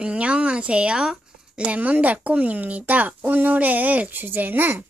안녕하세요. 레몬달콤입니다. 오늘의 주제는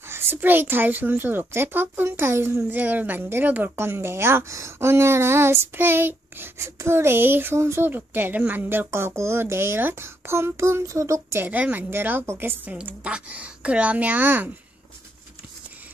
스프레이 타입 손소독제, 퍼퓸 타입 손소독제를 만들어 볼 건데요. 오늘은 스프레이, 스프레이 손소독제를 만들 거고, 내일은 펌품 소독제를 만들어 보겠습니다. 그러면,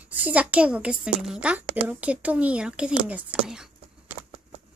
시작해 보겠습니다. 이렇게 통이 이렇게 생겼어요.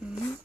음.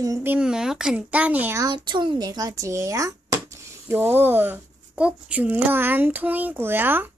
준비물 간단해요. 총 4가지예요. 요 꼭 중요한 통이고요.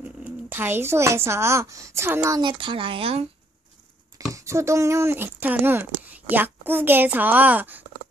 음, 다이소에서 천원에 팔아요. 소독용 액탄을 약국에서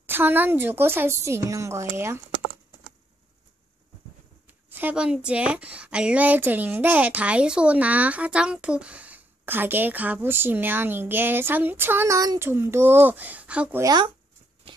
천 원 주고 살 수 있는 거예요. 세 번째, 알로에 젤인데 다이소나 화장품 가게 가보시면 이게 3,000원 정도 하고요.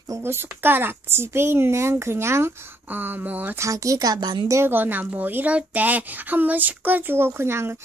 요거 숟가락 집에 있는 그냥 어 뭐 자기가 만들거나 뭐 이럴 때 한번 씻어주고 그냥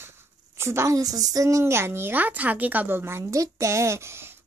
주방에서 쓰는 게 아니라 자기가 뭐 만들 때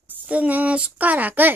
쓰는 숟가락을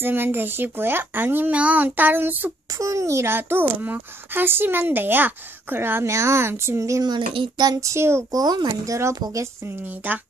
쓰면 되시고요. 아니면 다른 스푼이라도 뭐 하시면 돼요. 그러면 준비물은 일단 치우고 만들어 보겠습니다.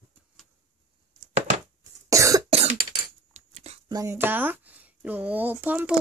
먼저 요 펌프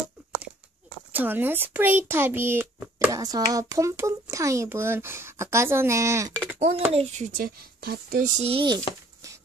저는 스프레이 타입이라서 펌프 타입은 아까 전에 오늘의 주제 봤듯이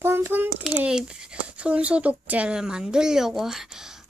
펌프 타입 손소독제를 만들려고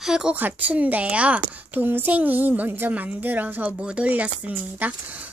할 것 같은데요. 동생이 먼저 만들어서 못 올렸습니다.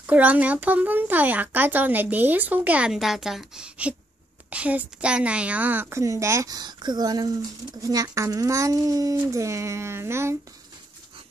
그러면 펌프 타입 아까 전에 내일 소개한다자 했 했잖아요. 근데 그거는 그냥 안 만들면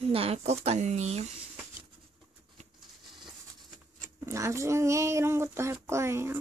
나을 것 같네요. 나중에 이런 것도 할 거예요.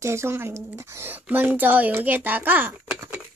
죄송합니다. 먼저 여기에다가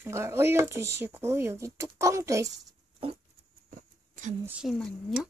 이걸 올려주시고 여기 뚜껑도 있... 어? 잠시만요.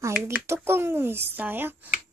아 여기 뚜껑도 있어요.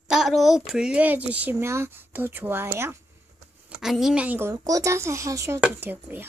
따로 분류해 주시면 더 좋아요. 아니면 이걸 꽂아서 하셔도 되고요.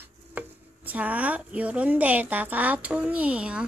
자, 요런 데에다가 통이에요.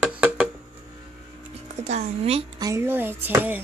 그 다음에 알로에 젤.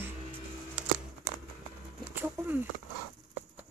조금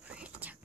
살짝.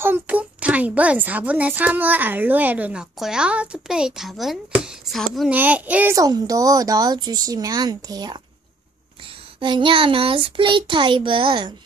펌프 타입은 4분의 3을 알로에를 넣고요. 스프레이 탑은 4분의 1 정도 넣어주시면 돼요. 왜냐하면 스프레이 타입은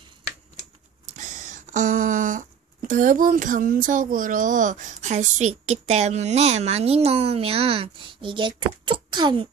어, 넓은 병석으로 갈 수 있기 때문에 많이 넣으면 이게 촉촉함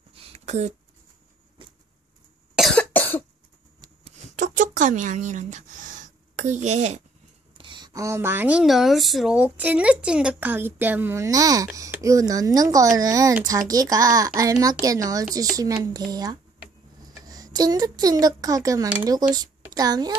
그 촉촉함이 아니란다. 그게 어, 많이 넣을수록 찐득찐득하기 때문에 요 넣는 거는 자기가 알맞게 넣어주시면 돼요. 찐득찐득하게 만들고 싶다면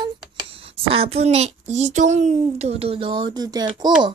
4분의 2 정도도 넣어도 되고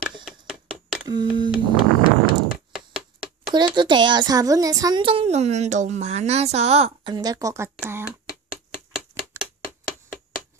음 그래도 돼요. 4분의 3 정도는 너무 많아서 안 될 것 같아요.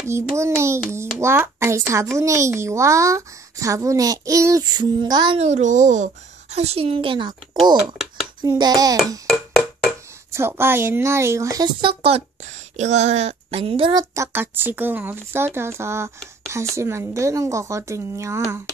2분의 2와 아니 4분의 2와 4분의 1 중간으로 하시는 게 낫고 근데 저가 옛날에 이거 했었거 이거 만들었다가 지금 없어져서 다시 만드는 거거든요.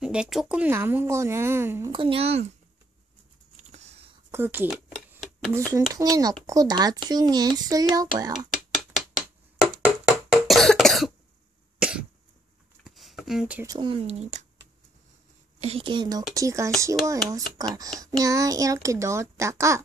근데 조금 남은 거는 그냥 거기 무슨 통에 넣고 나중에 쓰려고요. 음, 죄송합니다. 이게 넣기가 쉬워요, 숟가락. 그냥 이렇게 넣었다가,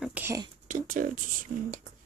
이렇게 뜯어 주시면 되고요.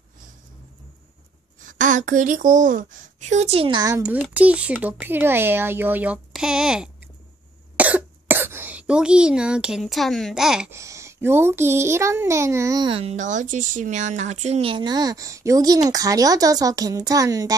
아, 그리고 휴지나 물티슈도 필요해요. 요 옆에, 여기는 괜찮은데, 여기 이런 데는 넣어주시면 나중에는 여기는 가려져서 괜찮은데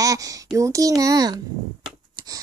여기는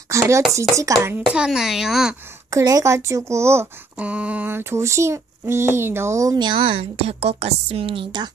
가려지지가 않잖아요. 그래가지고 어, 조심 많이 넣으면 될 것 같습니다.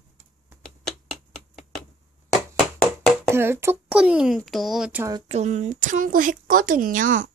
별초코님도 저좀 참고했거든요.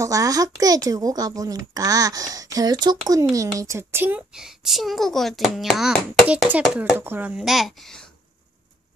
제가 학교에 들고 가보니까 별초코님이 저 친, 친구거든요. 티체풀도 그런데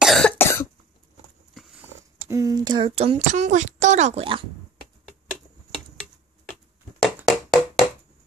음, 저를 좀 참고했더라고요.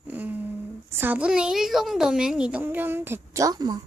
음, 4분의 1 정도면 이 정도면 됐죠? 뭐,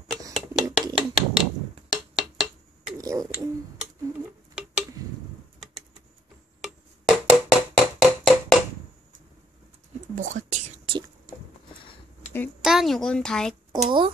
여기. 여기. 뭐가 튀겼지? 일단 이건 다 했고,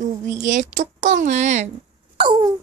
요 위에 뚜껑을, 아우!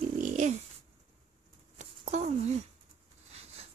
위에 뚜껑을.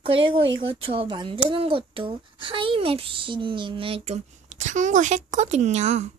그리고 이거 저 만드는 것도 하이맵시님을 좀 참고했거든요.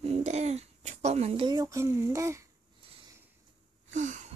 근데 저거 만들려고 했는데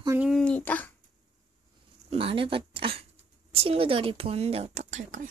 아, 아닙니다. 말해봤자 친구들이 보는데 어떡할까요?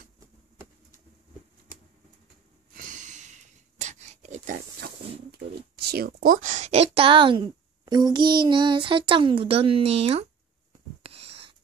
자, 일단 조금 요리 치우고 일단 여기는 살짝 묻었네요.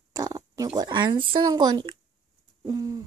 일단 이건 안 쓰는 거니 음.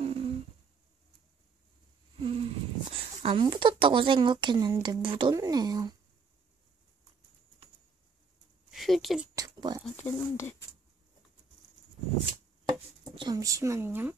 음. 음. 안 묻었다고 생각했는데 묻었네요. 휴지를 와야 되는데. 잠시만요.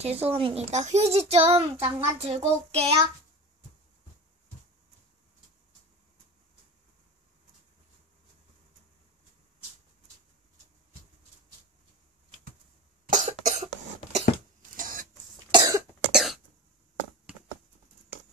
죄송합니다. 휴지 좀 잠깐 들고 올게요.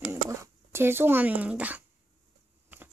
이거 죄송합니다.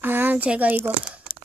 아, 제가 이거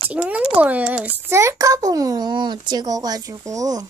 찍는 거를 셀카봉으로 찍어가지고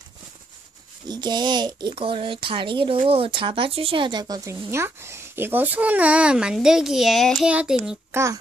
이게 이거를 다리로 잡아주셔야 되거든요. 이거 손은 만들기에 해야 되니까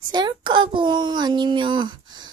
셀카봉 아니면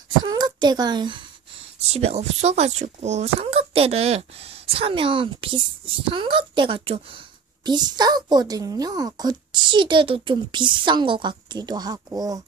삼각대가 집에 없어가지고 삼각대를 사면 비 삼각대가 좀 비싸거든요. 거치대도 좀 비싼 것 같기도 하고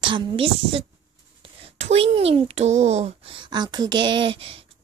담비스 토이님도 아 그게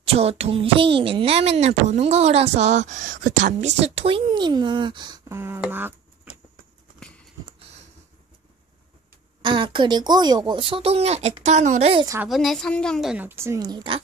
저 동생이 맨날 맨날 보는 거라서 그 담비스 토이님은 어 막 아 그리고 요거 소독용 에탄올을 4분의 3 정도 넣습니다.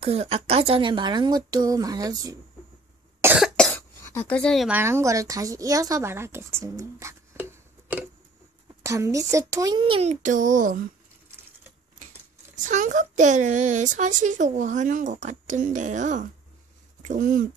그 아까 전에 말한 것도 말해주 아까 전에 말한 거를 다시 이어서 말하겠습니다. 담비스 토이님도 삼각대를 사시려고 하는 것 같은데요. 좀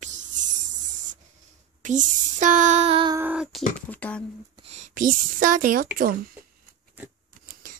비싸, 비싸기보단 비싸대요, 좀.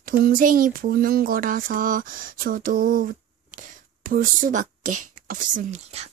동생이 보는 거라서 저도 볼 수밖에 없습니다.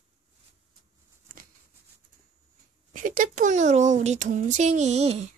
휴대폰으로 우리 동생이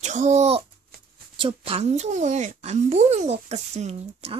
저, 저 방송을 안 보는 것 같습니다.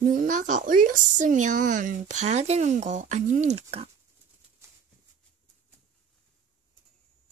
누나가 올렸으면 봐야 되는 거 아닙니까?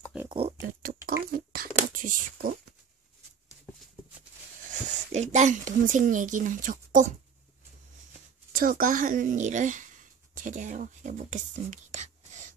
그리고 이 뚜껑을 닫아주시고 일단 동생 얘기는 적고 제가 하는 일을 제대로 해보겠습니다.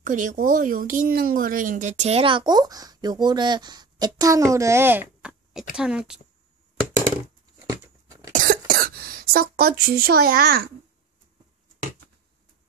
그리고 여기 있는 거를 이제 젤하고 요거를 에탄올을 아, 에탄올 섞어 주셔야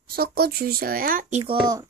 섞어 주셔야 이거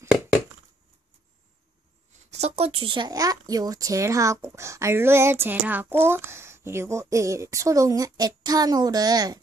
섞어 주셔야 요 젤하고 알로에 젤하고 그리고 이 소독용 에탄올을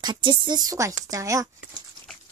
같이 쓸 수가 있어요.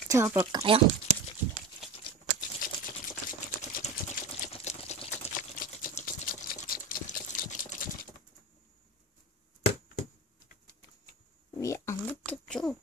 재워볼까요? 위에 안 붙었죠?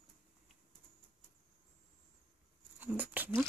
안 붙었나?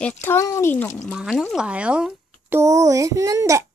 에탄올이 너무 많은가요? 또 했는데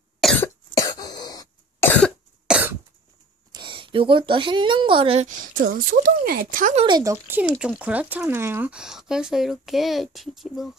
요걸 또 했는 거를 저 소독용 에탄올에 넣기는 좀 그렇잖아요. 그래서 이렇게 뒤집어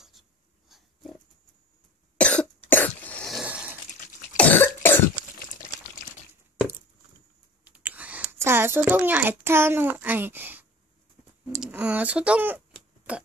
자, 소독용 에탄올, 아니, 어, 소독, 그,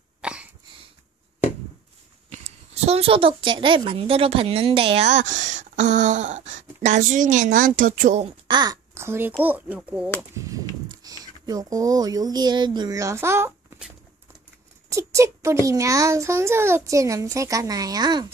손소독제를 만들어 봤는데요. 어, 나중에는 더 좋은, 아, 그리고 요거, 요거, 여기를 눌러서 칙칙 뿌리면 손소독제 냄새가 나요.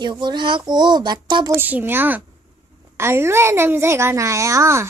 요걸 하고 맡아보시면 알로에 냄새가 나요.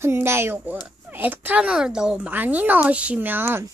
근데 요거 에탄올 너무 많이 넣으시면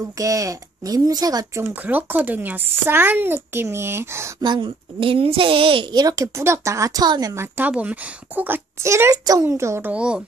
요게 냄새가 좀 그렇거든요. 싼 느낌이 막 냄새 이렇게 뿌렸다가 처음에 맡아보면 코가 찌를 정도로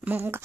뭔가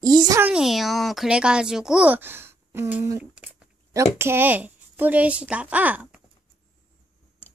이상해요. 그래가지고 음 이렇게 뿌리시다가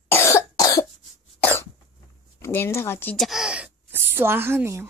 냄새가 진짜 쏴하네요.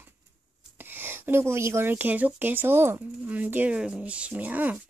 그리고 이거를 계속해서 만들시면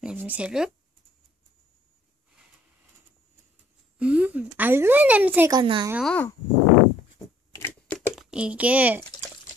냄새를 음, 알로에 냄새가 나요. 이게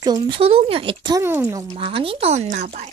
좀 소독용 에탄올을 많이 넣었나 봐요.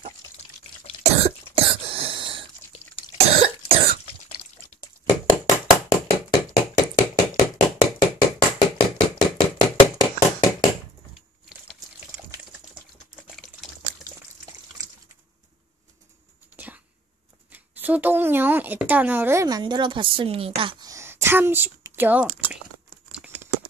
소독용 에탄올을 만들어 봤습니다. 참 쉽죠?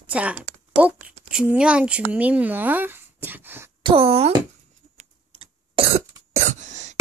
자, 꼭 중요한 준비물. 자, 통,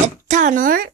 에탄올,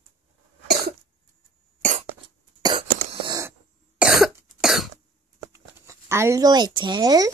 알로에 젤,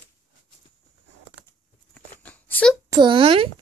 스푼,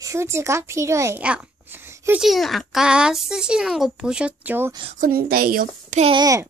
휴지가 필요해요. 휴지는 아까 쓰시는 거 보셨죠? 근데 옆에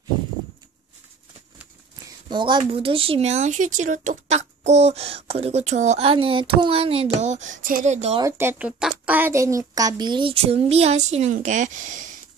뭐가 묻으시면 휴지로 똑 닦고 그리고 저 안에 통 안에 넣어 젤을 넣을 때 또 닦아야 되니까 미리 준비하시는 게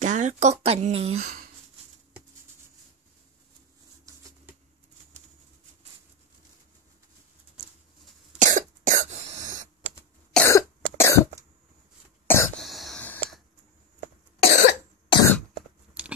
나을 것 같네요.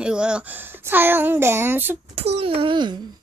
이거 사용된 스푼은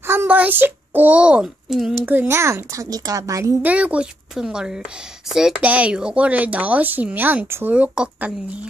한번 씻고 음 그냥 자기가 만들고 싶은 걸 쓸 때 요거를 넣으시면 좋을 것 같네요.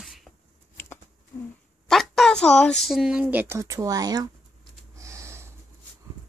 닦아서 씻는 게 더 좋아요.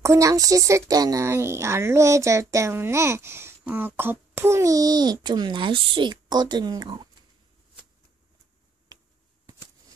그냥 씻을 때는 이 알로에 젤 때문에 어, 거품이 좀 날 수 있거든요.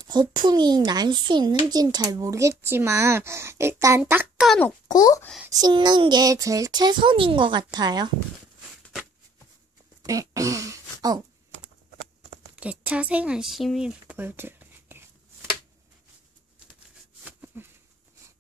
거품이 날 수 있는지는 잘 모르겠지만 일단 닦아놓고 씻는 게 제일 최선인 것 같아요. 어, 내 차 생활 심의 보여드려야 돼.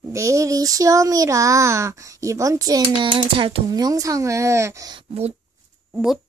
내일이 시험이라 이번 주에는 잘 동영상을 못, 못,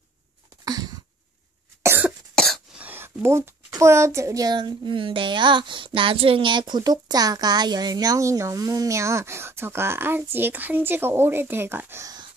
못 보여드렸는데요. 나중에 구독자가 10명이 넘으면 제가 아직 한 지가 오래돼가,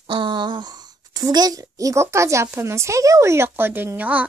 어, 두 개, 이것까지 합하면 세 개 올렸거든요.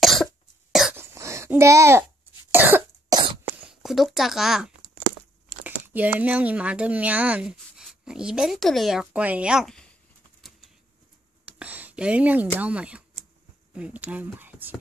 근데, 구독자가 10명이 많으면 이벤트를 열 거예요. 10명이 넘어요. 음, 넘어야지.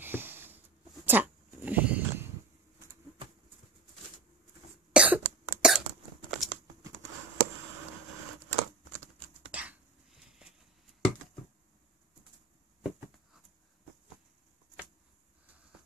자.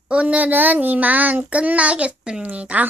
오늘은 이만 끝나겠습니다.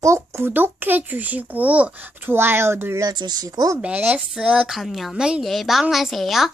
꼭 구독해 주시고 좋아요 눌러 주시고 메레스 감염을 예방하세요.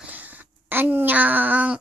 안녕.